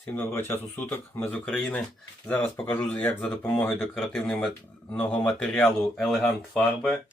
Всім доброго часу суток. Ми з України. Зараз покажу, як за допомогою декоративного матеріалу Елегант Фарби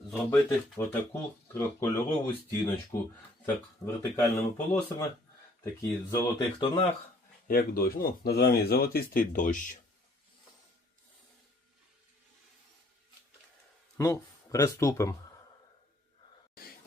зробити отаку трьохкольорову стіночку. Так, вертикальними полосами, такі в золотих тонах, як дощ. Ну, називаємо її золотистий дощ. Ну, приступимо.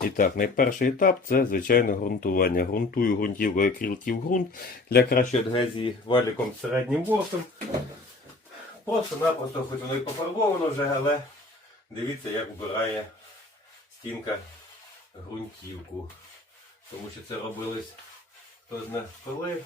І так, найперший етап це звичайно ґрунтування. Грунтую ґрунтівкою акрилків ґрунт для кращої адгезії валіком середнім бортом. Просто-напросто, хоч воно і пофарбовано вже, але дивіться, як вбирає стінка ґрунтівку. Тому що це робилось хтось не пили.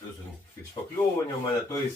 Плюс підшпакльовування в мене. Тобто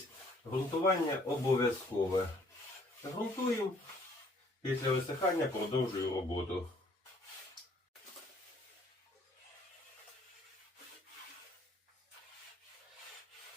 ґрунтування обов'язкове. Грунтуємо. Після висихання продовжую роботу.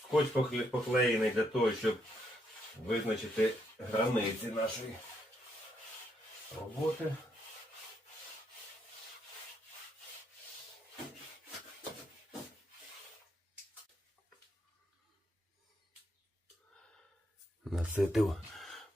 Скотч поклеєний для того, щоб визначити границі нашої роботи. Наситив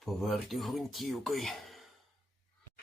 поверхню ґрунтівкою.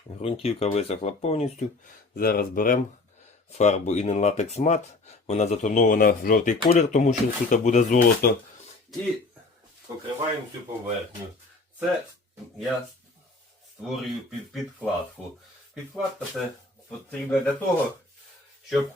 Грунтівка висохла повністю. Зараз беремо фарбу Inenlatex Matte. Вона затонована в жовтий колір, тому що тут буде золото. І покриваємо цю поверхню. Це я створюю під підкладку. Підкладка це потрібна для того, щоб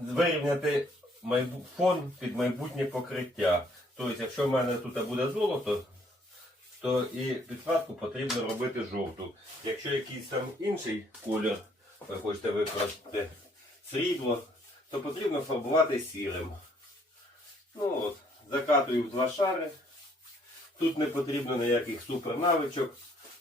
вирівняти фон під майбутнє покриття. Тобто, якщо в мене тут буде золото, то і підкладку потрібно робити жовту. Якщо якийсь там інший колір ви хочете використати срібло, то потрібно фарбувати сірим. Ну от, Закатую в два шари. Тут не потрібно ніяких супернавичок.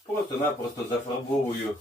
Просто-напросто зафарбовую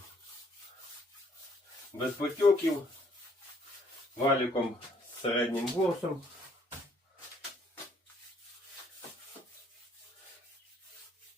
без потьоків, валіком з середнім ворсом.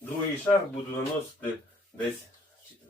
Другий шар буду наносити десь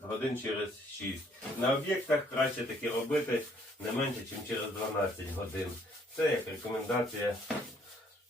годин через 6. На об'єктах краще таки робити не менше, ніж через 12 годин. Це як рекомендація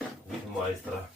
від майстра.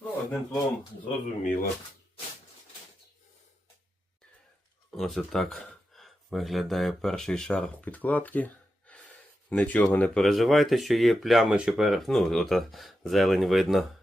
Ну, одним словом, зрозуміло. Ось отак виглядає перший шар підкладки. Нічого не переживайте, що є плями, що пер... ну, ота зелень видно.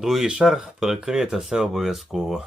Другий шар перекриєте все обов'язково.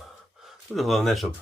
Тут головне, щоб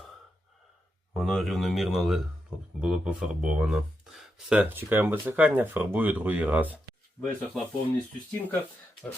воно рівномірно було пофарбовано. Все, чекаємо висихання, фарбую другий раз. Висохла повністю стінка.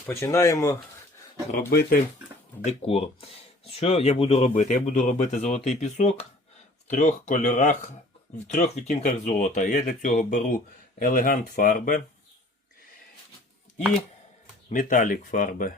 Починаємо робити декор. Що я буду робити? Я буду робити золотий пісок в трьох кольорах, в трьох відтінках золота. Я для цього беру елегант фарби і металік фарби.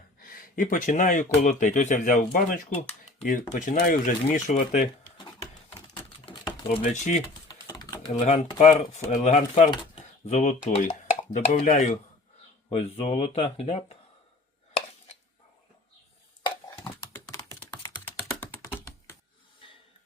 І починаю колотити. Ось я взяв баночку і починаю вже змішувати, роблячи елегант фарб, елегант фарб золотой. Добавляю ось золото, ляп.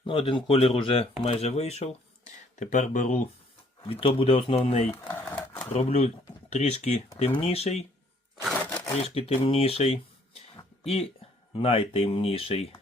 Ну, один колір уже майже вийшов. Тепер беру, і то буде основний. Роблю трішки темніший, трішки темніший і найтемніший.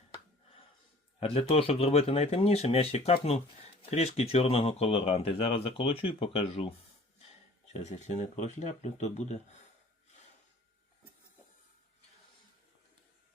А для того, щоб зробити найтемнішим, я ще капну трішки чорного колоранту. Зараз заколочу і покажу. Зараз, якщо не прошляплю, то буде.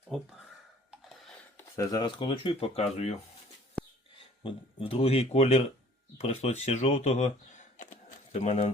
Оп. Все, зараз колочу і показую. В другий колір прийшлося ще жовтого. Це в мене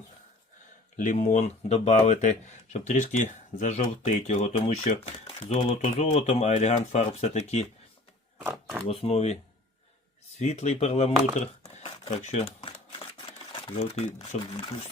лимон додати, щоб трішки зажовтити його, тому що золото золотом, а елегант фарб все-таки в основі світлий перламутр. Так що жовтий, щоб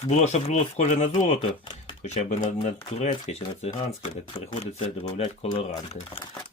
було, щоб було схоже на золото, хоча б на, на турецьке чи на циганське, так приходиться додати колоранти.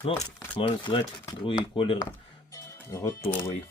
Ну, можна сказати, другий колір готовий.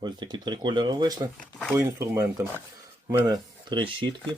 Ось такі три кольори вийшли по інструментам. У мене три щітки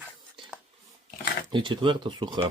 і четверта суха.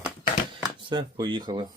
Все, поїхали.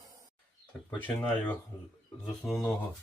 Так, починаю з- основного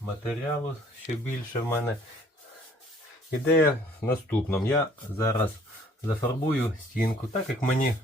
матеріалу. Ще більше в мене ідея в наступному. Я зараз зафарбую стінку так, як мені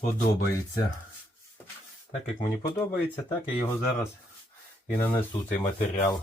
подобається. Так як мені подобається, так я його зараз і нанесу цей матеріал.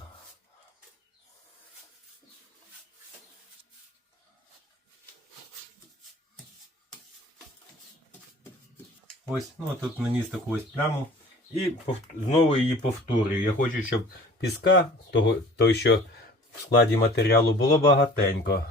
Ось, ну тут наніс таку ось пляму. І знову її повторюю. Я хочу, щоб піска, того, той, що в складі матеріалу, було багатенько.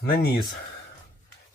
Наніс.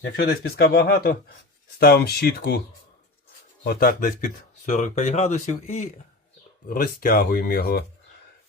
Якщо десь піска багато, ставимо щітку отак десь під 45 градусів і розтягуємо його,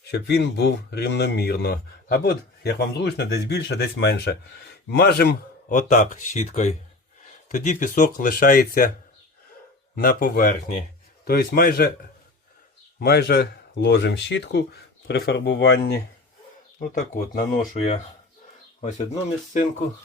щоб він був рівномірно. Або, як вам зручно, десь більше, десь менше. Мажемо отак щіткою. Тоді пісок лишається на поверхні. Тобто майже, майже ложимо щітку при фарбуванні. Ну так от, наношу я ось одну місцинку.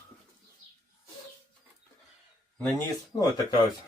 Наніс. Ну, ось така ось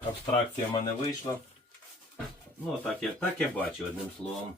абстракція в мене вийшла. Ну, так я, так я бачу одним словом.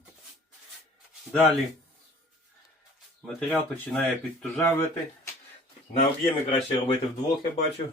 Далі матеріал починає підтужавити. На об'ємі краще робити вдвох, я бачу.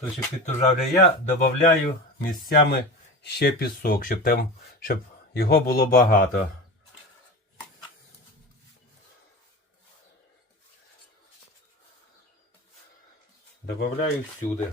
То, що підтужавлю я, додаю місцями ще пісок, щоб, там, щоб його було багато. Добавляю всюди.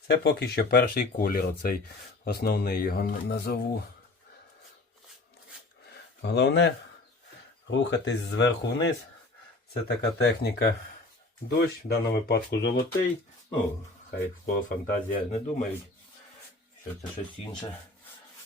Це поки що перший колір, оцей основний його назову. Головне рухатись зверху вниз. Це така техніка дощ, в даному випадку золотий. Ну, хай в кого фантазія не думають, що це щось інше.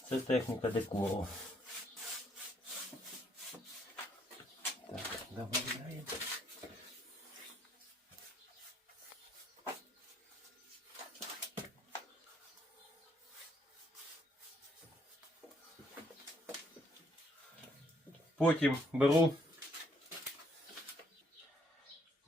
Це техніка декору. Так, добавляємо. Потім беру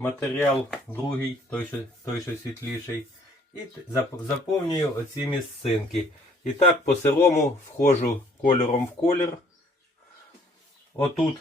матеріал другий, той що, той, що світліший, і заповнюю оці місцинки. І так по сирому входжу кольором в колір. Отут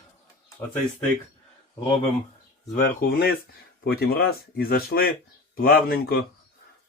оцей стик робимо зверху вниз, потім раз і зайшли плавненько,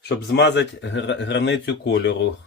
щоб змазати гра- границю кольору.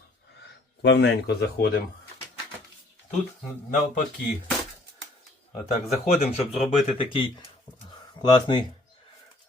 Плавненько заходимо. Тут навпаки. Отак заходимо, щоб зробити такий класний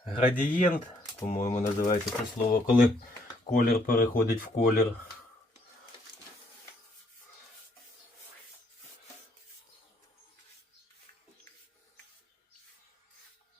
градієнт, по-моєму, називається це слово, коли колір переходить в колір.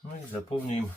Ну і заповнюємо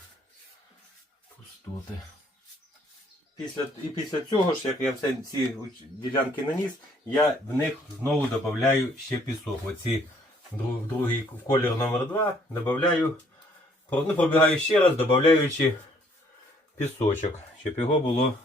пустоти. Після, і після цього ж, як я все ці ділянки наніс, я в них знову додаю ще пісок. Оці друг, другий колір номер 2 додаю, ну, пробігаю ще раз, додаючи пісочок, щоб його було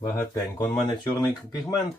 багатенько. У мене чорний пігмент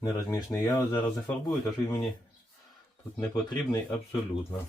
нерозмішний, я його зараз зафарбую, тому що він мені тут не потрібний абсолютно.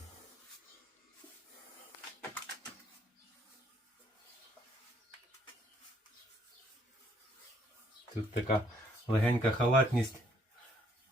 Тут така легенька халатність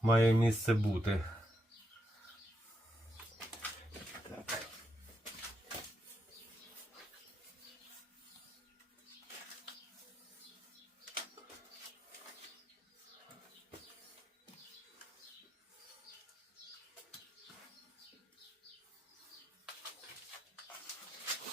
має місце бути. Так.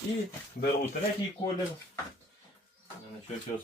І беру третій колір. Нічого цього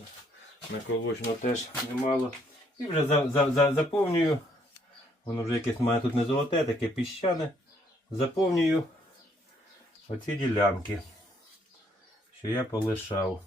теж немало. І вже за, за, за, заповнюю. Воно вже якесь має тут не золоте, таке піщане. Заповнюю оці ділянки, що я полишав.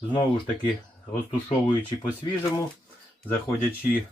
Знову ж таки розтушовуючи по-свіжому, заходячи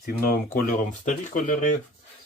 цим новим кольором в старі кольори,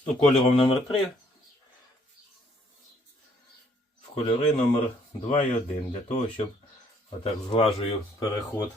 ну, кольором номер 3 в кольори номер 2 і 1 для того, щоб отак зглажую переход.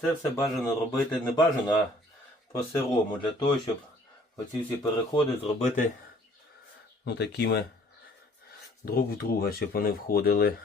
Це все бажано робити не бажано, а по-сирому, для того, щоб оці всі переходи зробити ну, такими друг в друга, щоб вони входили.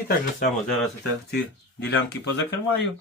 І так же само зараз ці ділянки позакриваю.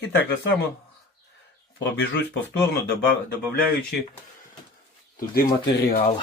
І так же само пробіжусь повторно, додаючи туди матеріал.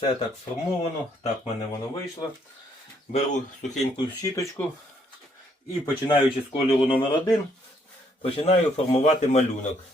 Все так сформовано, так в мене воно вийшло. Беру сухеньку щіточку і починаючи з кольору номер 1 починаю формувати малюнок.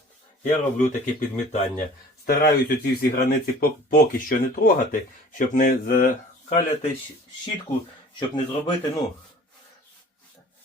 Я роблю таке підмітання. Стараюсь оці всі границі поки що не трогати, щоб не закаляти щітку, щоб не зробити, ну,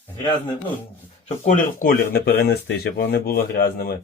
грязним, ну, щоб колір в колір не перенести, щоб воно не було грязними.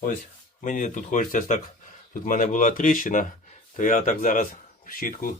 Ось, мені тут хочеться так, тут в мене була тріщина, то я так зараз в щітку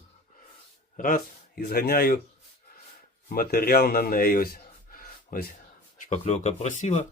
раз і зганяю матеріал на неї. Ось, ось шпакльовка просіла.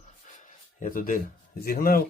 Я туди зігнав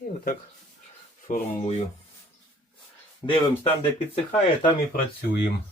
і отак формую. Дивимось, там, де підсихає, там і працюємо.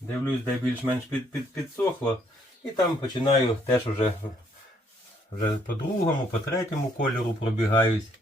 Дивлюсь, де більш-менш під, під, підсохло. І там починаю теж уже, вже по другому, по третьому кольору пробігаюсь.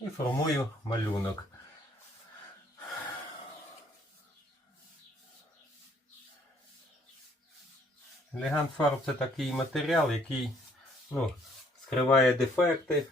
І формую малюнок. Легант фарб це такий матеріал, який ну, скриває дефекти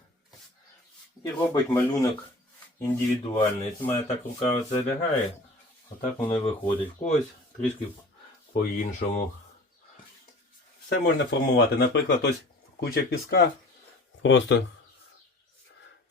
і робить малюнок індивідуальний. Це мене так рука оце. Отак воно і виходить. В когось трішки по-іншому. Все можна формувати. Наприклад, ось куча піска. Просто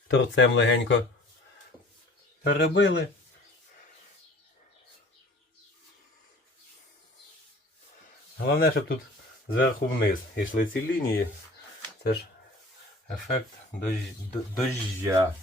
торцем легенько перебили. Головне, щоб тут зверху вниз йшли ці лінії. Це ж ефект дощ-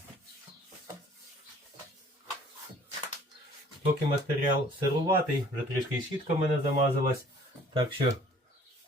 Поки матеріал сируватий, вже трішки щітка в мене замазалась. Так що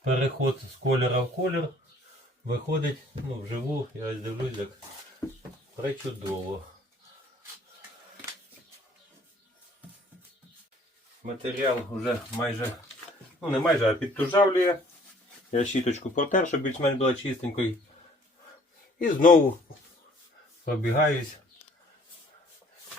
переход з кольора в колір виходить ну, вживу, я ось дивлюсь, як причудово. Матеріал вже майже, ну не майже, а підтужавлює. Я щіточку протер, щоб більш-менш була чистенькою. І знову пробігаюсь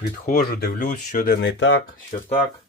відходжу, дивлюсь, що де не так, що так.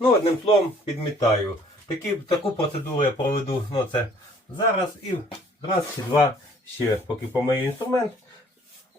Ну, одним словом, підмітаю. Такі, таку процедуру я проведу ну, це зараз і раз чи два ще, поки помию інструмент.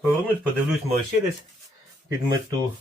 Повернусь, подивлюсь, може ще десь підмету.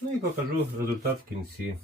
Ну і покажу результат в кінці.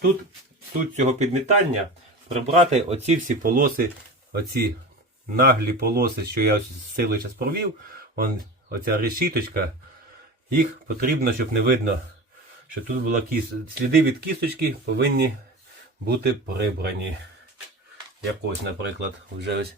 Тут, тут цього підмітання прибрати оці всі полоси, оці наглі полоси, що я з сили час провів, он, оця решіточка, їх потрібно, щоб не видно, що тут була кіс... Сліди від кісточки повинні бути прибрані. Як ось, наприклад, вже ось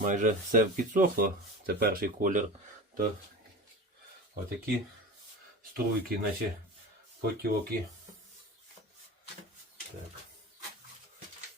майже все підсохло, це перший колір, то отакі струйки, наче потоки. Так.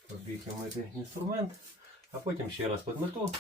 Побіг мити інструмент. А потім ще раз подмету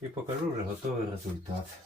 і покажу вже готовий результат.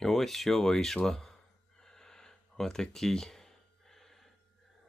І ось що вийшло. Отакий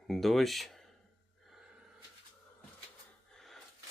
дощ.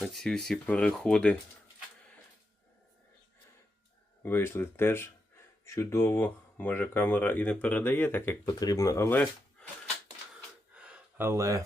Оці всі переходи вийшли теж чудово. Може камера і не передає так, як потрібно, але але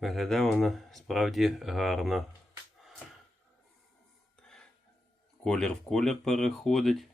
виглядає воно справді гарно. Колір в колір переходить.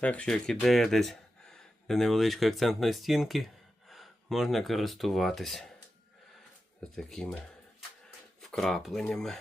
Так що, як ідея десь для невеличкої акцентної стінки, можна користуватись такими вкрапленнями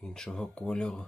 іншого кольору.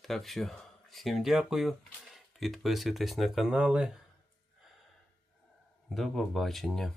Так що, всім дякую. Підписуйтесь на канали. До побачення.